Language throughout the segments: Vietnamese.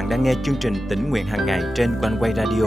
bạn đang nghe chương trình tỉnh nguyện hàng ngày trên quanh quay radio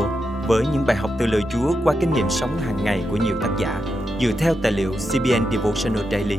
với những bài học từ lời Chúa qua kinh nghiệm sống hàng ngày của nhiều tác giả dựa theo tài liệu CBN Devotional Daily.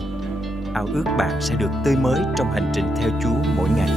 Ao ước bạn sẽ được tươi mới trong hành trình theo Chúa mỗi ngày.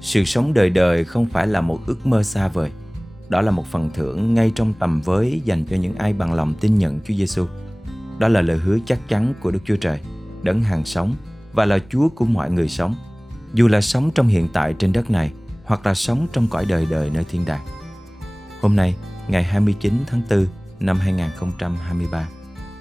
Sự sống đời đời không phải là một ước mơ xa vời. Đó là một phần thưởng ngay trong tầm với dành cho những ai bằng lòng tin nhận Chúa Giêsu. Đó là lời hứa chắc chắn của Đức Chúa Trời, đấng hàng sống và là Chúa của mọi người sống dù là sống trong hiện tại trên đất này hoặc là sống trong cõi đời đời nơi thiên đàng. Hôm nay, ngày 29 tháng 4 năm 2023,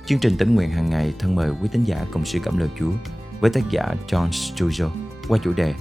chương trình tỉnh nguyện hàng ngày thân mời quý tín giả cùng suy cảm lời Chúa với tác giả John Sturgill qua chủ đề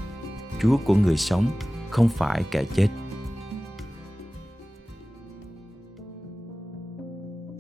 Chúa của người sống không phải kẻ chết.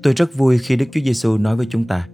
Tôi rất vui khi Đức Chúa Giêsu nói với chúng ta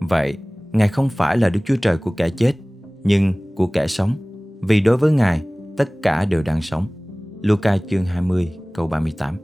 Vậy, Ngài không phải là Đức Chúa Trời của kẻ chết nhưng của kẻ sống. Vì đối với Ngài, tất cả đều đang sống. Luca chương 20 câu 38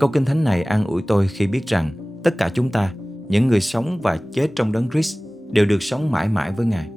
Câu kinh thánh này an ủi tôi khi biết rằng tất cả chúng ta, những người sống và chết trong đấng Christ đều được sống mãi mãi với Ngài.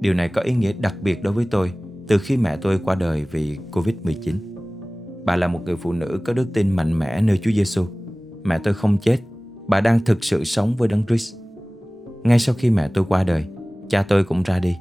Điều này có ý nghĩa đặc biệt đối với tôi từ khi mẹ tôi qua đời vì Covid-19. Bà là một người phụ nữ có đức tin mạnh mẽ nơi Chúa Giêsu. Mẹ tôi không chết, bà đang thực sự sống với đấng Christ. Ngay sau khi mẹ tôi qua đời, cha tôi cũng ra đi.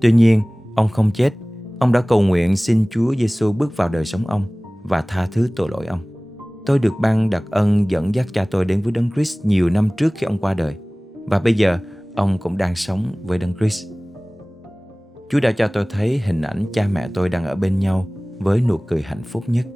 Tuy nhiên, ông không chết. Ông đã cầu nguyện xin Chúa Giêsu bước vào đời sống ông và tha thứ tội lỗi ông. Tôi được ban đặc ân dẫn dắt cha tôi đến với Đấng Christ nhiều năm trước khi ông qua đời. Và bây giờ, ông cũng đang sống với Đấng Christ. Chúa đã cho tôi thấy hình ảnh cha mẹ tôi đang ở bên nhau với nụ cười hạnh phúc nhất.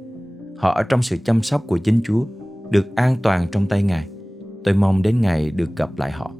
Họ ở trong sự chăm sóc của chính Chúa, được an toàn trong tay Ngài. Tôi mong đến ngày được gặp lại họ.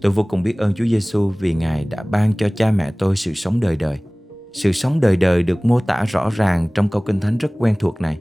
Tôi vô cùng biết ơn Chúa Giêsu vì Ngài đã ban cho cha mẹ tôi sự sống đời đời. Sự sống đời đời được mô tả rõ ràng trong câu kinh thánh rất quen thuộc này.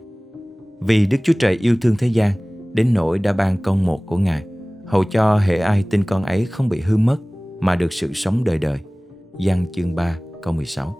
Vì Đức Chúa Trời yêu thương thế gian, đến nỗi đã ban con một của Ngài, hầu cho hệ ai tin con ấy không bị hư mất mà được sự sống đời đời. Giăng chương 3 câu 16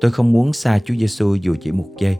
Tôi không muốn xa Chúa Giêsu dù chỉ một giây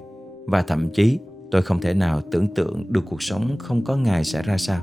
và thậm chí tôi không thể nào tưởng tượng được cuộc sống không có Ngài sẽ ra sao.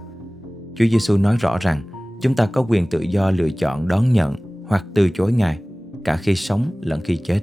Chúa Giêsu nói rõ rằng chúng ta có quyền tự do lựa chọn đón nhận hoặc từ chối Ngài, cả khi sống lẫn khi chết.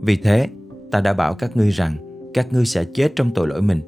Vì thế, ta đã bảo các ngươi rằng các ngươi sẽ chết trong tội lỗi mình,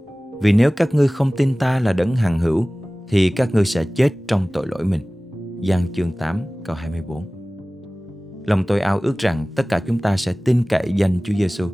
vì nếu các ngươi không tin ta là đấng hằng hữu, thì các ngươi sẽ chết trong tội lỗi mình. Giăng chương 8 câu 24 Lòng tôi ao ước rằng tất cả chúng ta sẽ tin cậy danh Chúa Giêsu,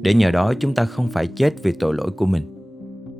để nhờ đó chúng ta không phải chết vì tội lỗi của mình.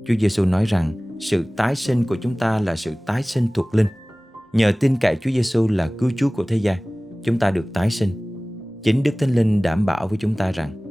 Chúa Giêsu nói rằng sự tái sinh của chúng ta là sự tái sinh thuộc linh. Nhờ tin cậy Chúa Giêsu là cứu Chúa của thế gian, chúng ta được tái sinh. Chính Đức Thánh Linh đảm bảo với chúng ta rằng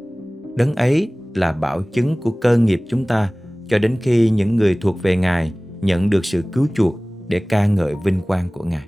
đấng ấy là bảo chứng của cơ nghiệp chúng ta cho đến khi những người thuộc về Ngài nhận được sự cứu chuộc để ca ngợi vinh quang của Ngài.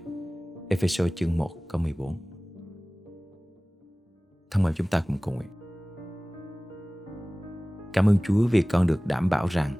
Ephesos chương 1 câu 14 Thân mời chúng ta cùng cầu nguyện. Cảm ơn Chúa vì con được đảm bảo rằng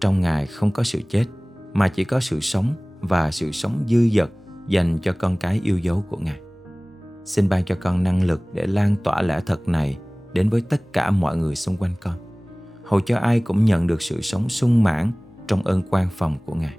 trong Ngài không có sự chết, mà chỉ có sự sống và sự sống dư dật dành cho con cái yêu dấu của Ngài. Xin ban cho con năng lực để lan tỏa lẽ thật này đến với tất cả mọi người xung quanh con. Hầu cho ai cũng nhận được sự sống sung mãn trong ơn quan phòng của Ngài.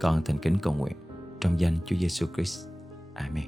Con thành kính cầu nguyện trong danh Chúa Giêsu Christ. Amen.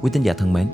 Quý tín giả thân mến,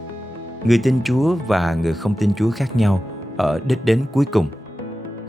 người tin Chúa và người không tin Chúa khác nhau ở đích đến cuối cùng –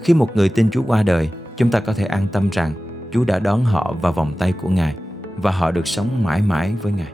khi một người tin Chúa qua đời, chúng ta có thể an tâm rằng Chúa đã đón họ vào vòng tay của Ngài và họ được sống mãi mãi với Ngài.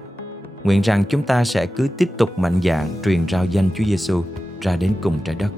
Nguyện rằng chúng ta sẽ cứ tiếp tục mạnh dạn truyền rao danh Chúa Giêsu ra đến cùng trái đất.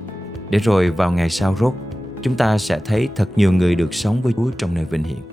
Để rồi vào ngày sau rốt, chúng ta sẽ thấy thật nhiều người được sống với Chúa trong nơi vinh hiển.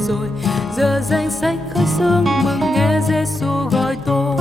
rồi, giờ danh sách khơi sương mừng nghe Giêsu gọi tôi.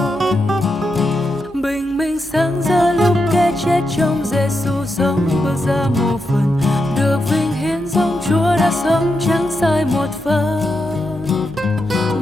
Bình minh sáng giờ lúc kẻ chết trong Giêsu sống, bước ra một phần, được vinh hiến dòng Chúa đã sống chẳng sai một phần.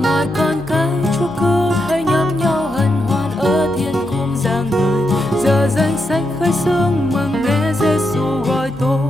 Mọi con cái Chúa cứu hãy nhóm nhau hân hoan ở thiên cung giang người giờ danh sách khơi sương mừng nghe Giêsu gọi tôi.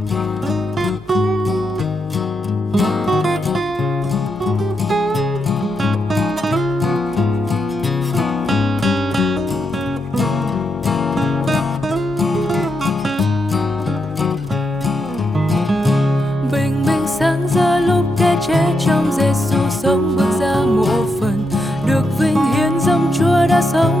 Phần. Được vinh hiến dòng Chúa đã sống.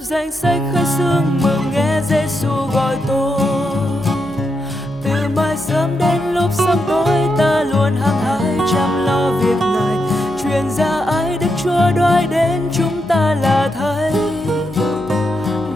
Danh sách khơi sương mừng nghe Giêsu gọi tôi. Từ mai sớm đến lúc sớm tối ta luôn hăng hái chăm lo việc này. Truyền ra ai đức chúa đoái đến chúng ta là thấy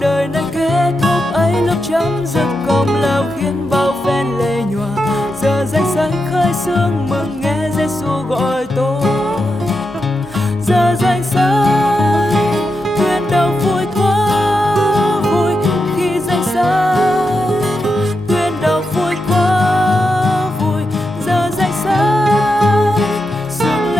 đời này kết thúc ấy, lúc chấm dứt công lao khiến bao phen lệ nhòa. Giờ danh sách khơi sương mừng nghe Giêsu gọi tôi.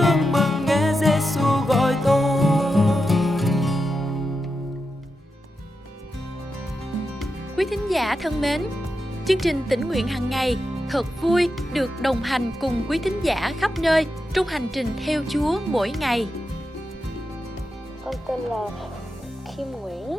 Sương mừng nghe Giêsu gọi tôi Quý thính giả thân mến, chương trình tỉnh nguyện hàng ngày thật vui được đồng hành cùng quý thính giả khắp nơi trong hành trình theo Chúa mỗi ngày. Con tên là Kim Nguyễn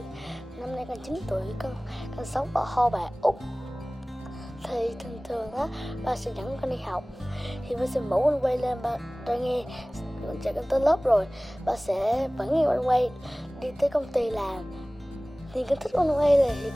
Năm nay con 9 tuổi Con, con sống ở Ho Bà, Úc thì thường thường á Ba sẽ dẫn con đi học. Thì ba sẽ mở quanh quay lên ba ra nghe. Con chạy con tới lớp rồi Ba sẽ vẫn nghe quanh quay. Đi tới công ty làm Thì con thích quanh quay này Thì,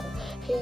thì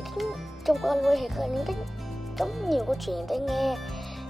trong quanh quay thì có những cái Có nhiều câu chuyện để nghe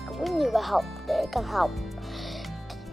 Cũng có nhiều bài học để cần học.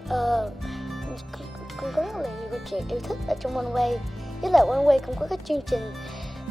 Ờ, con, con có rất là nhiều câu chuyện yêu thích ở trong One Way với lại One Way cũng có cái chương trình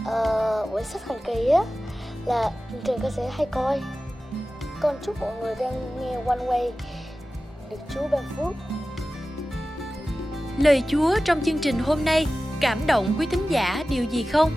ờ, uh, buổi sách hàng kỳ á là chương trình con sẽ hay coi con chúc mọi người đang nghe One Way được Chúa ban phước Lời Chúa trong chương trình hôm nay cảm động quý thính giả điều gì không?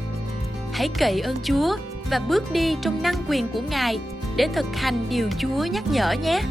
Hãy cậy ơn Chúa và bước đi trong năng quyền của Ngài để thực hành điều Chúa nhắc nhở nhé.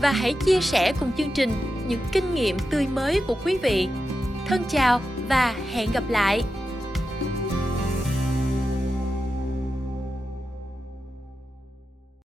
Và hãy chia sẻ cùng chương trình những kinh nghiệm tươi mới của quý vị. Thân chào và hẹn gặp lại.